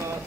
Maybe you thought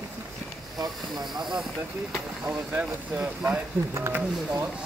talk to my mother, Steffi, over there with the white uh, thoughts.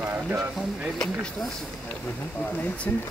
Uh, maybe Englischstraße mit 19.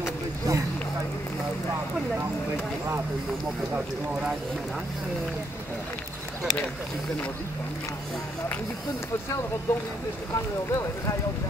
Ik ben er wat diep van. Dus je kunt het voor hetzelfde wat Don is, we gaan wel wel. Dan ga je over de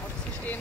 Autos stehen.